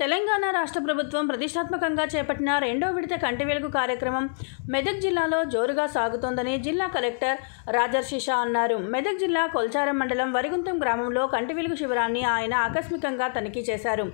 తెలంగాణ రాష్ట్ర ప్రభుత్వం ప్రతిష్టాత్మకంగా చేపట్టిన రెండో విడత కంటి వెలుగు కార్యక్రమం మెదక్ జిల్లాలో జోరుగా సాగుతోందని జిల్లా కలెక్టర్ రాజర్షి షా అన్నారు. మెదక్ జిల్లా కొల్చారం మండలం వరిగుంతం గ్రామంలో కంటి వెలుగు శిబిరాన్ని ఆయన ఆకస్మికంగా తనిఖీ చేశారు.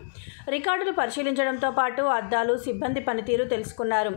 రికార్డులు పరిశీలించడంతో పాటు అద్దాలు సిబ్బంది పనితీరు తెలుసుకున్నారు.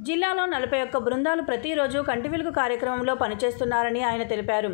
జిల్లాలో నలభై ఒక్క బృందాలు ప్రతిరోజు కంటి వెలుగు కార్యక్రమంలో పనిచేస్తున్నారని ఆయన తెలిపారు.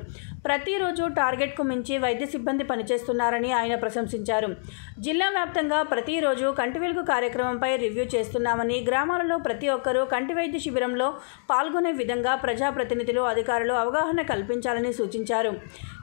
ప్రతిరోజు టార్గెట్కు మించి వైద్య సిబ్బంది పనిచేస్తున్నారని ఆయన ప్రశంసించారు. జిల్లా వ్యాప్తంగా ప్రతిరోజు కంటి వెలుగు కార్యక్రమంపై రివ్యూ చేస్తున్నామని గ్రామాలలో ప్రతి ఒక్కరూ కంటి వైద్య శిబిరంలో పాల్గొనే విధంగా ప్రజాప్రతినిధులు అధికారులు అవగాహన కల్పించాలని సూచించారు.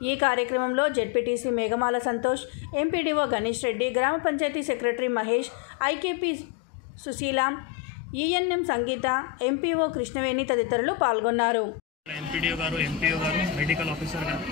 ఈ కార్యక్రమంలో జెడ్పీటీసీ మేఘమాల సంతోష్ ఎంపీడీఓ గణేష్ రెడ్డి గ్రామ panchayat secretary Mahesh IKP Sushila ENM Sangeeta MPO Krishnaveni తదితరులు పాల్గొన్నారు. ఎంపీడీఓ గారు ఎంపీఓ గారు మెడికల్ ఆఫీసర్ గారు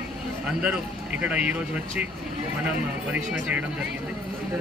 అందరూ ఇక్కడ ఈరోజు వచ్చి మనం పరీక్ష చేయడం జరిగింది.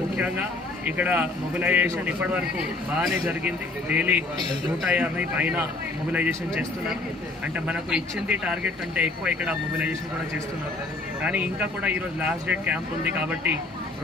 ముఖ్యంగా ఇక్కడ మొబిలైజేషన్ ఇప్పటివరకు బాగానే జరిగింది. డైలీ నూట యాభై పైన మొబిలైజేషన్ చేస్తున్నారు. అంటే మనకు ఇచ్చింది టార్గెట్ అంటే ఎక్కువ ఇక్కడ మొబిలైజేషన్ కూడా చేస్తున్నారు. కానీ ఇంకా కూడా ఈరోజు లాస్ట్ డేట్ క్యాంప్ ఉంది కాబట్టి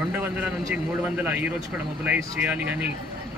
రెండు వందల నుంచి మూడు వందల ఈ రోజు కూడా మొబిలైజ్ చేయాలి అని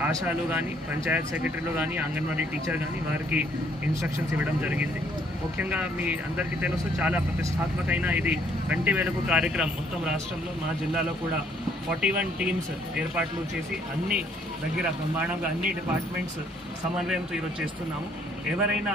ఆశాలు కానీ పంచాయత్ సెక్రటరీలు కానీ అంగన్వాడీ టీచర్ కానీ వారికి ఇన్స్ట్రక్షన్స్ ఇవ్వడం జరిగింది. ముఖ్యంగా మీ అందరికీ తెలుసు చాలా ప్రతిష్టాత్మకమైన ఇది కంటి వెలుగు కార్యక్రమం. మొత్తం రాష్ట్రంలో మా జిల్లాలో కూడా ఫార్టీ వన్ టీమ్స్ ఏర్పాట్లు చేసి అన్ని దగ్గర బ్రహ్మాండంగా అన్ని డిపార్ట్మెంట్స్ సమన్వయంతో ఈరోజు చేస్తున్నాము. ఎవరైనా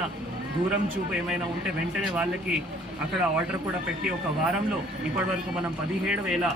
దూరం చూపు ఏమైనా ఉంటే వెంటనే వాళ్ళకి అక్కడ ఆర్డర్ కూడా పెట్టి ఒక వారంలో ఇప్పటివరకు మనం పదిహేడు వేల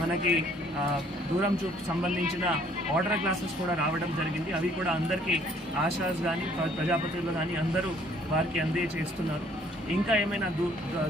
మనకి దూరం చూపు సంబంధించిన ఆర్డర్ క్లాసెస్ కూడా రావడం జరిగింది. అవి కూడా అందరికీ ఆశాస్ కానీ ప్రజాపతిలో కానీ అందరూ వారికి అందజేస్తున్నారు. ఇంకా ఏమైనా దూ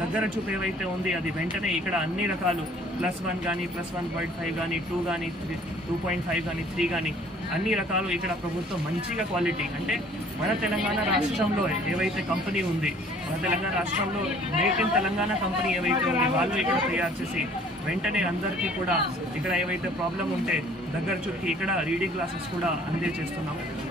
దగ్గర చూపు ఏవైతే ఉంది అది వెంటనే ఇక్కడ అన్ని రకాలు ప్లస్ వన్ కానీ ప్లస్ వన్ పాయింట్ ఫైవ్ కానీ టూ కానీ త్రీ టూ పాయింట్ ఫైవ్ కానీ త్రీ కానీ అన్ని రకాలు ఇక్కడ ప్రభుత్వం మంచిగా క్వాలిటీ అంటే మన తెలంగాణ రాష్ట్రంలో ఏవైతే కంపెనీ ఉంది మన తెలంగాణ రాష్ట్రంలో మేక్ ఇన్ తెలంగాణ కంపెనీ ఏవైతే ఉంది వాళ్ళు ఇక్కడ తయారు చేసి వెంటనే అందరికీ కూడా ఇక్కడ ఏవైతే ప్రాబ్లం ఉంటే దగ్గర చుట్టి ఇక్కడ రీడింగ్ క్లాసెస్ కూడా అందజేస్తున్నాం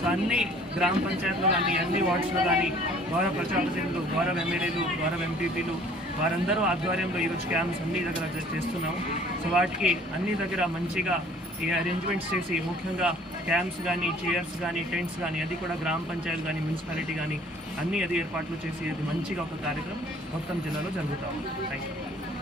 సో అన్ని గ్రామ పంచాయతీలో కానీ అన్ని వార్డ్స్లో కానీ గౌరవ ప్రజాప్రతినిధులు గౌరవ ఎమ్మెల్యేలు గౌరవ ఎంపీపీలు వారందరూ ఆధ్వర్యంలో ఈరోజు క్యాంప్స్ అన్ని దగ్గర చేస్తున్నాం సో వాటికి అన్ని దగ్గర మంచిగా ఈ అరేంజ్మెంట్స్ చేసి ముఖ్యంగా క్యాంప్స్ కానీ చైర్స్ కానీ టెంట్స్ కానీ అది కూడా గ్రామ పంచాయతీ కానీ మున్సిపాలిటీ కానీ అన్ని అది ఏర్పాట్లు చేసి అది మంచిగా ఒక కార్యక్రమం మొత్తం జిల్లాలో జరుగుతాం థ్యాంక్ యూ